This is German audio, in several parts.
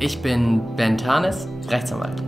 Ich bin Ben Tarnes, Rechtsanwalt.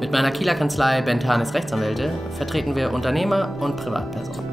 Mit meiner Kieler Kanzlei Ben Tarnes Rechtsanwälte vertreten wir Unternehmer und Privatpersonen.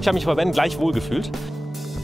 Ich habe mich bei Ben gleich wohlgefühlt.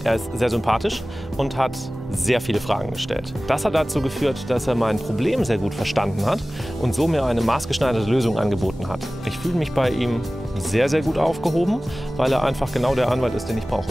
Er ist sehr sympathisch und hat sehr viele Fragen gestellt. Das hat dazu geführt, dass er mein Problem sehr gut verstanden hat und so mir eine maßgeschneiderte Lösung angeboten hat. Ich fühle mich bei ihm sehr, sehr gut aufgehoben, weil er einfach genau der Anwalt ist, den ich brauche.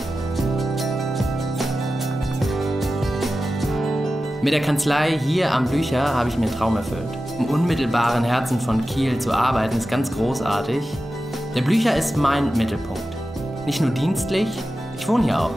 Mit der Kanzlei hier am Blücher habe ich mir einen Traum erfüllt. Im unmittelbaren Herzen von Kiel zu arbeiten ist ganz großartig. Der Blücher ist mein Mittelpunkt. Nicht nur dienstlich, ich wohne hier auch.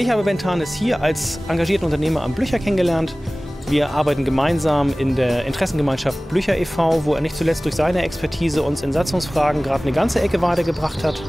Ich habe Ben Tarnes hier als engagierten Unternehmer am Blücher kennengelernt. Wir arbeiten gemeinsam in der Interessengemeinschaft Blücher e.V., wo er nicht zuletzt durch seine Expertise uns in Satzungsfragen gerade eine ganze Ecke weitergebracht hat.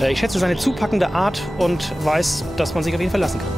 Äh, ich schätze seine zupackende Art und weiß, dass man sich auf ihn verlassen kann.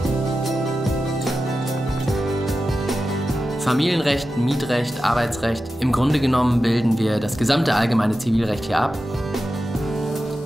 Familienrecht, Mietrecht, Arbeitsrecht. Im Grunde genommen bilden wir das gesamte allgemeine Zivilrecht hier ab.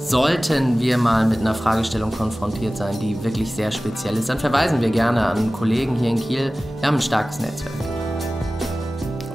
Sollten wir mal mit einer Fragestellung konfrontiert sein, die wirklich sehr speziell ist, dann verweisen wir gerne an Kollegen hier in Kiel. Wir haben ein starkes Netzwerk.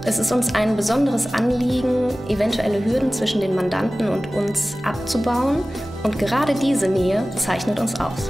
Es ist uns ein besonderes Anliegen, eventuelle Hürden zwischen den Mandanten und uns abzubauen. Und gerade diese Nähe zeichnet uns aus.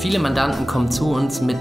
Viele Mandanten kommen zu uns mit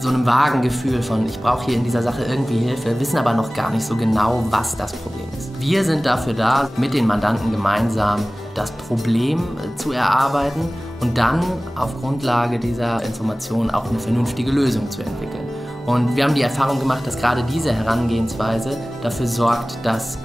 so einem vagen Gefühl von, ich brauche hier in dieser Sache irgendwie Hilfe, wissen aber noch gar nicht so genau, was das Problem ist. Wir sind dafür da, mit den Mandanten gemeinsam das Problem äh, zu erarbeiten und dann auf Grundlage dieser Informationen auch eine vernünftige Lösung zu entwickeln. Und wir haben die Erfahrung gemacht, dass gerade diese Herangehensweise dafür sorgt, dass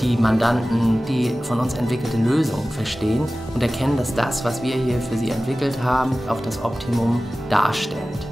die Mandanten die von uns entwickelte Lösung verstehen und erkennen, dass das, was wir hier für sie entwickelt haben, auch das Optimum darstellt.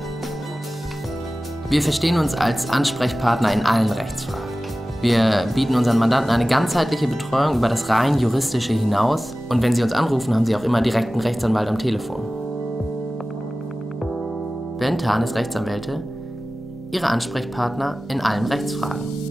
Wir verstehen uns als Ansprechpartner in allen Rechtsfragen. Wir bieten unseren Mandanten eine ganzheitliche Betreuung über das rein juristische hinaus und wenn sie uns anrufen, haben sie auch immer direkt einen Rechtsanwalt am Telefon. Ben Tarnes Rechtsanwälte, Ihre Ansprechpartner in allen Rechtsfragen.